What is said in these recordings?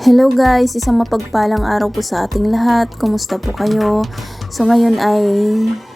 Hello guys, isang mapagpalang araw po sa ating lahat. Kumusta po kayo? So ngayon ay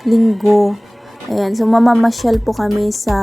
linggo. Ayan, so mamamasyal po kami sa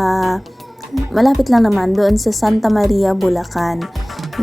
malapit lang naman doon sa Santa Maria, Bulacan.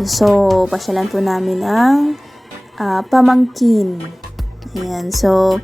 So pasyalan po namin ang ah, pamangkin. Ayan, so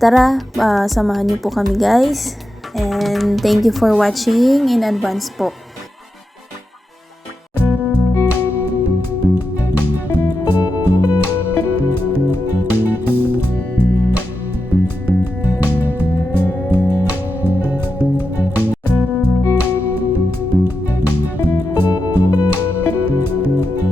tara, ah, samahan niyo po kami guys. And thank you for watching in advance po.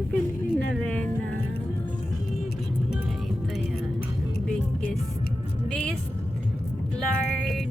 Yung Philippine Arena. Ito yan. Biggest, biggest, large,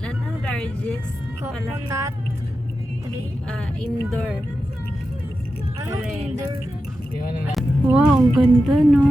ano largest? Coconut. ah, indoor. Ano Arena. indoor? Wow, ang ganda no.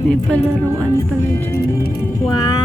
May palaruan pala dyan. Wow!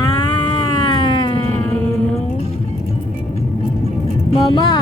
Mama.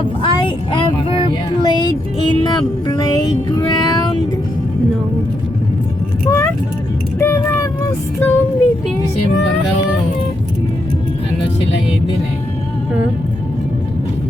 Have I ever played in a playground? No. What? Then I must only be December daw. Ano sila Eden eh. Huh?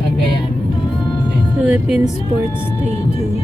Cagayan. Hindi. Philippine Sports Stadium.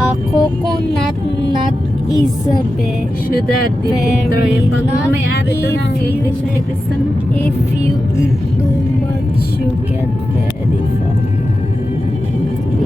Ah, a coconut nut Isabel. Ciudad de Victoria. Pag not may-ari to ng if you- Iglesia ni Cristo. If you eat too much, you get very fat.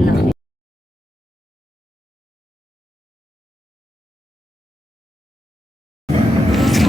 Laki.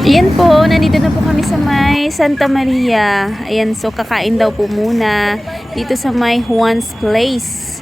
Ayan po, nandito na po kami sa may Santa Maria. Ayan, so kakain daw po muna dito sa may Juan's Place.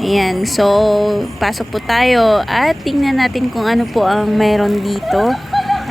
Ayan, so pasok po tayo at tingnan natin kung ano po ang mayroon dito.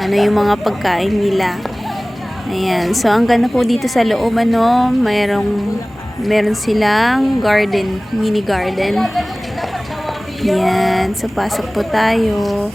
Ano yung mga pagkain nila. Ayan, so ang ganda po dito sa loob ano, mayroong meron silang garden, mini garden. Ayan, so pasok po tayo.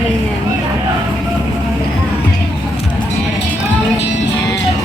Linan. Ayan.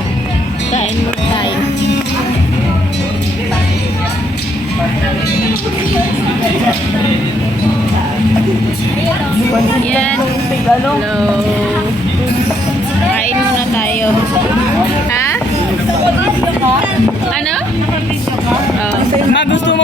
Kain mo tayo. Yan. Hello. Kain muna tayo.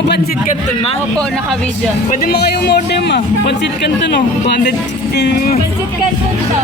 Mo pansit canton, ma? Opo, naka-video. Pwede mo kayong order, ma. Pansit canton, oh. 260. Pansit canton to.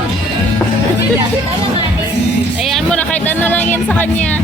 Ayan mo na kahit ano lang yan sa kanya.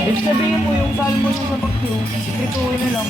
Ibig sabihin mo yung salmon yung sa bakyo. Prituin na lang.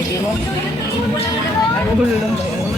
Di ba? Ay, ulo lang ba yun?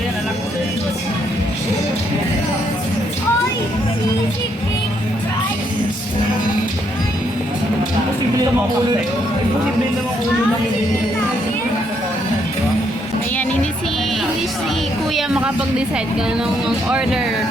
Posible na makulo. Posible na makulo ng Ayan, hindi si, hindi si kuya makapag-decide kung anong order.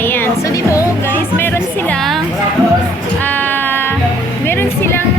Ayan, so di po guys, meron silang ah meron silang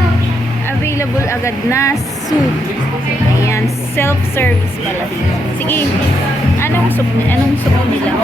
available agad na soup. Ayan, self-service pala. Sige, anong soup, anong soup nila?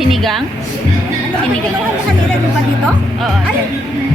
Sinigang? Sinigang. Kanila nyo ba dito? Oo.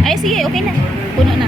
Ay, sige, okay na. Puno na.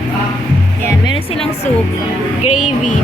Ayan, meron silang soup, gravy.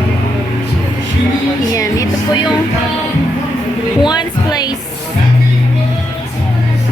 Ayan, ito po yung Juan's Place.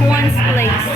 Juan's Place.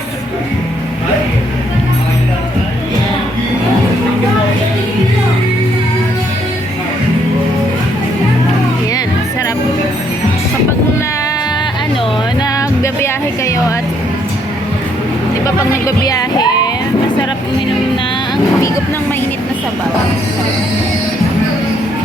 magbabiyahe, masarap uminom na ang higop ng mainit na sabaw.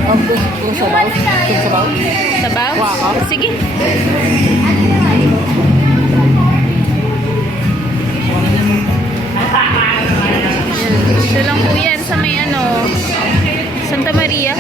Ang oh, kung, sabaw? Kung sabaw? Sabaw? Wow. Sige. Ito lang po yan sa may ano, Santa Maria.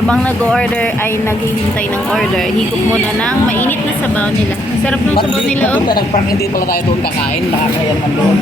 Habang nag-order ay naghihintay ng order. Higop muna ng mainit na sabaw nila. Sarap ng sabaw nila oh. Ba't nagprank hindi pala tayo doon kakain? Nakakaya naman doon.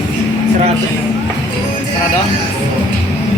Sarado. Sarado?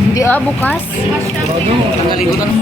Hindi ah, bukas. Sarado. Tanggalin ko doon.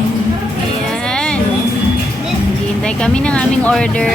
Ayan. Hintay kami ng aming order.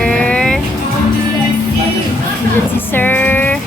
Diyan si Sir.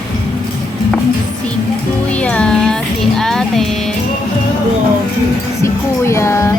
Si Kuya. Si Ate. Si Kuya.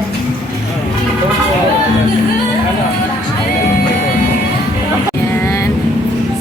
Ayan.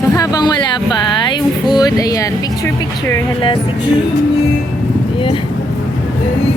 So habang wala pa yung food, ayan, picture picture. Hala, sige. Yeah. Ayan.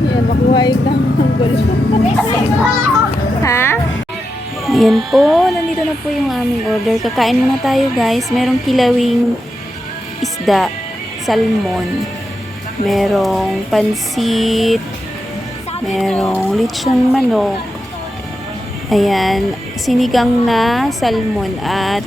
Ayan, makuha yung tamang gulo. ha? Ayan po, nandito na po yung aming order. Kakain muna tayo guys. Merong kilawing isda, salmon. Merong pansit. Merong lechon manok. Ayan, sinigang na salmon at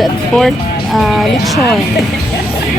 at pork ah, lechon.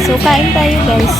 So, kain tayo guys.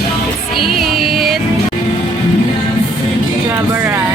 Let's eat! Alvarado.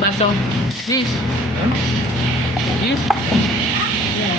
Baso. Yes.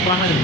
Kuha ka doon.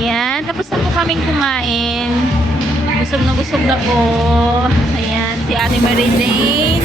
Ayan, tapos na po kaming kumain. Busog na busog na po. Ayan, si Ate Mary Jane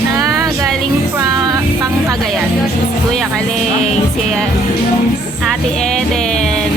na galing from pang Cagayan. Si Kuya Kaling, si Ate Eden,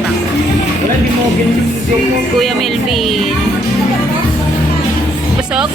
Frank. Kuya Melvin. Busog?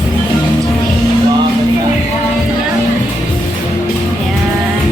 Ayan.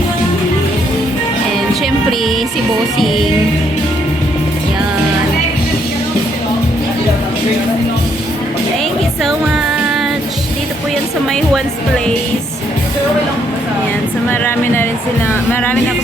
And syempre, si Bossing. Yan. Thank you so much. Dito po yan sa My Juan's Place. Ayan. So marami na rin sila. Marami na po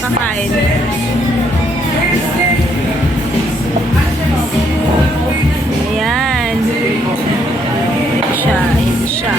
siya. Ayan siya.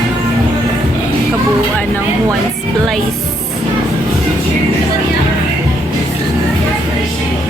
Kabuuan ng Juan's Place.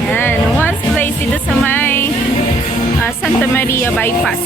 Yan, once place dito sa may ah, Santa Maria Bypass.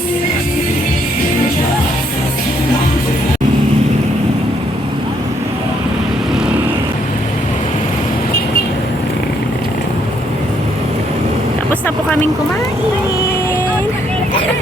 Tapos na po kaming kumain.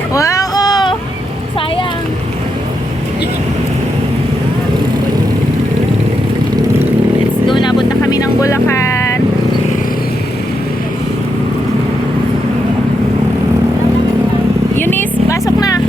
Wow, oh! Sayang. Let's go, nabot na kami ng Bulacan. Eunice, pasok na.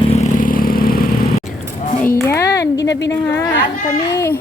Ayan, ginabi na nga kami.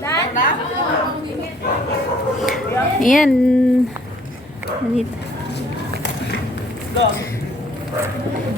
Ayan. Nandito.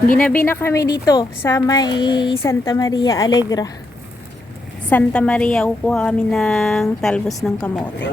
Ginabi na kami dito sa may Santa Maria Alegra. Santa Maria, kukuha kami ng talbos ng kamote.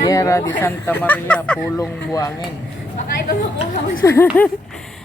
Yera di Santa Maria, pulong buangin.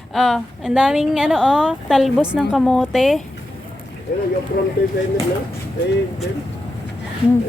Oh, ang daming ano oh, talbos ng kamote. Hmm.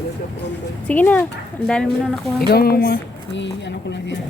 Sige na. Ang dami mo na nakuha. Ikaw mo. I-ano ko lang siya.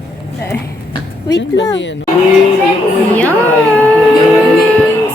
Wait lang. Ano? Yan.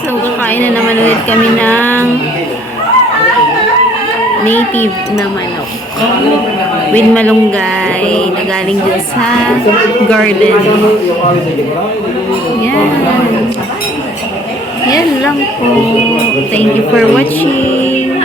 So, kakain na naman ulit kami ng native na manok. With malunggay na galing dun sa garden. Yan. Yan lang po. Thank you for watching.